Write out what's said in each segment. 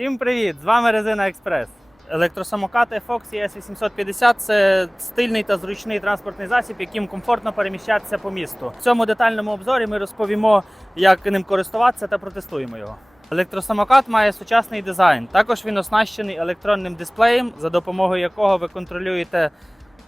Всім привіт! З вами Резина Експрес. Електросамокат FOX ES 850 це стильний та зручний транспортний засіб, яким комфортно переміщатися по місту. В цьому детальному обзорі ми розповімо, як ним користуватися та протестуємо його. Електросамокат має сучасний дизайн. Також він оснащений електронним дисплеєм, за допомогою якого ви контролюєте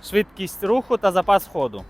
швидкість руху та запас ходу.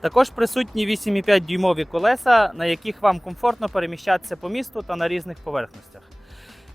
Також присутні 8,5 дюймові колеса, на яких вам комфортно переміщатися по місту та на різних поверхностях.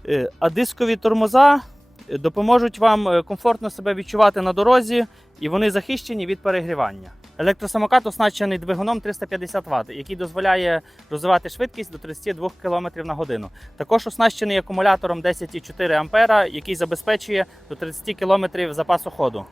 Е, А дискові тормоза е, допоможуть вам е, комфортно себе відчувати на дорозі, і вони захищені від перегрівання. Електросамокат оснащений двигуном 350 Вт, який дозволяє розвивати швидкість до 32 км на годину. Також оснащений акумулятором 10,4 А, який забезпечує до 30 км запасу ходу.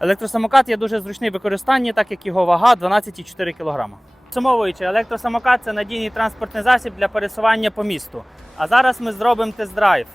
Електросамокат є дуже зручний в використанні, так як його вага 12,4 кг. Підсумовуючи, електросамокат це надійний транспортний засіб для пересування по місту. А зараз ми зробимо тест-драйв.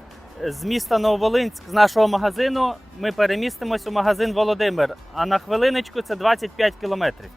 З міста Нововолинськ, з нашого магазину, ми перемістимось у магазин Володимир. А на хвилиночку це 25 кілометрів.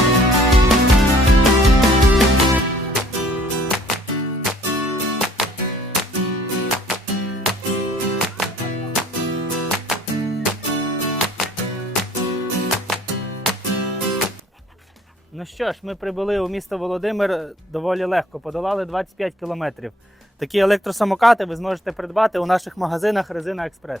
Ну що ж, ми прибули у місто Володимир доволі легко, подолали 25 кілометрів. Такі електросамокати ви зможете придбати у наших магазинах Резина Експрес.